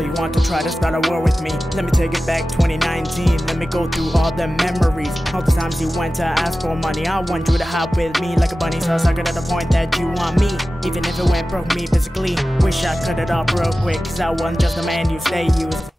So you want to try to start a war with me? Let me take it back 2019. Let me go through all the memories. All the times you went to ask for money. I want you to hop with me like a bunny. So I it at the point that you want me. Even if it went broke me physically. Wish I cut it off real quick. Cause I wasn't just a man you stay used.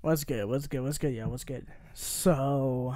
What's good? What's good? What's good? Yeah, what's good? So,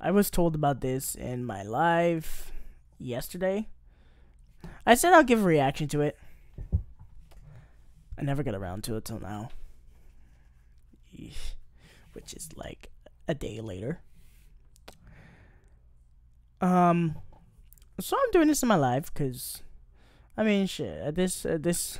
I was told about this in my live yesterday. I said I'll give a reaction to it. I never got around to it till now. Which is like a day later. Um, so I'm doing this in my life because, I mean, shit. This uh, this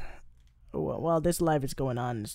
well, this live is going on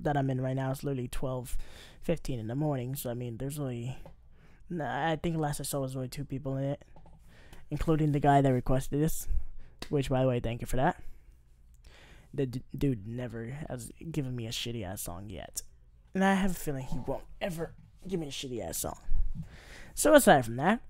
that I'm in right now is literally 12, 15 in the morning. So I mean, there's only I think last I saw was only two people in it, including the guy that requested this. Which, by the way, thank you for that. The d- dude never has given me a shitty ass song yet, and I have a feeling he won't ever give me a shitty ass song. So aside from that,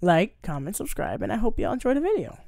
like, comment, subscribe, and I hope y'all enjoy the video.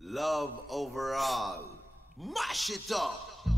Love overall. Mash it up.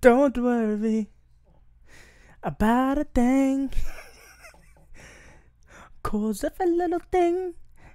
Don't worry about a thing. Cause if a little thing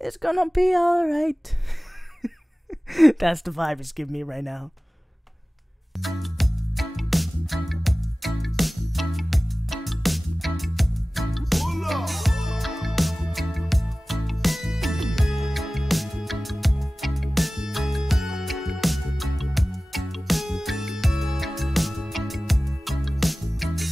is gonna be alright. That's the vibe it's giving me right now.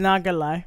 Not gonna lie,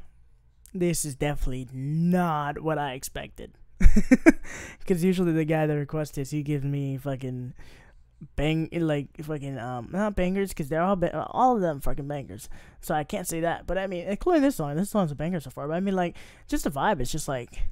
this is definitely not what I expected. Because usually the guy that requests this, he gives me fucking bang like fucking um not bangers because they're all ba- all of them fucking bangers. So I can't say that, but I mean including this song. This song's a banger so far. But I mean like just the vibe. It's just like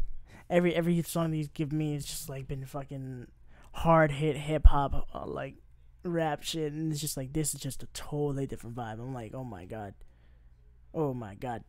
every every song these give me is just like been fucking hard hit hip hop uh, like rap shit, and it's just like this is just a totally different vibe. I'm like oh my god. Oh my God.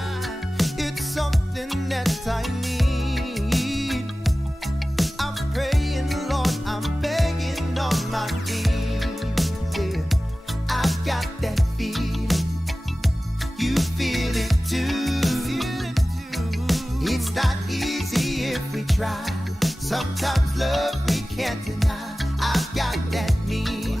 Sometimes love we can't deny. I've got that meaning.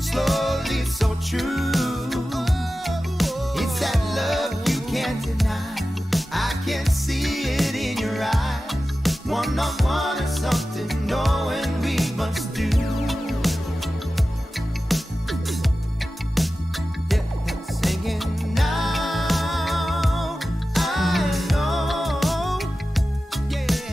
Slowly, so true.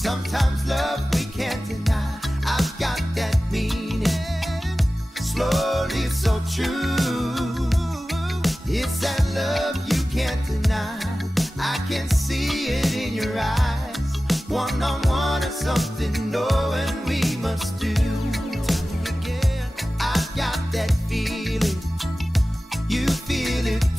Sometimes love we can't deny. I've got that meaning. Slowly, so true. It's that love you can't deny. I can see it in your eyes. One on one or something, knowing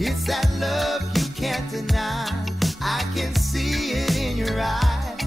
It's that love you can't deny. I can see it in your eyes.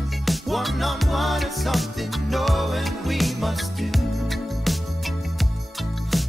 One on one or something, knowing we must do.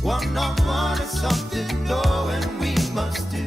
One on one or something, knowing we must do.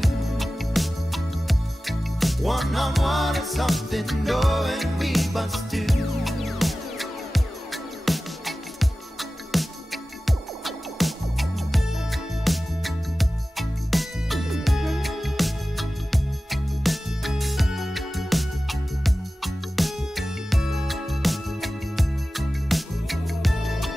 One on one or something, knowing we must do.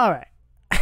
All right.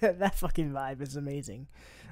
that fucking vibe is amazing.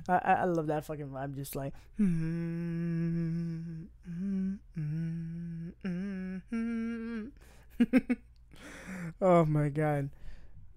I, I love that fucking vibe. Just like. oh my god.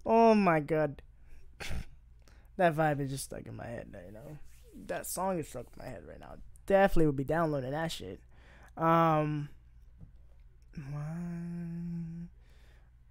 Oh my god. that vibe is just stuck in my head. You know, that song is stuck in my head right now. Definitely would be downloading that shit. Um. Why?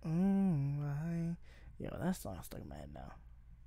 Oh, why? Yo, that song's stuck in my head now.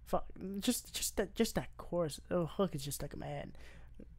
Fuck, just just that just that chorus, the hook is just stuck in my head.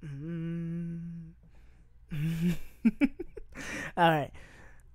Mm. all right,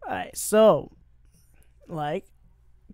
all right. So, like,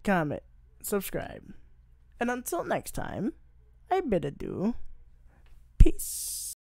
comment, subscribe, and until next time, I bid adieu. Peace.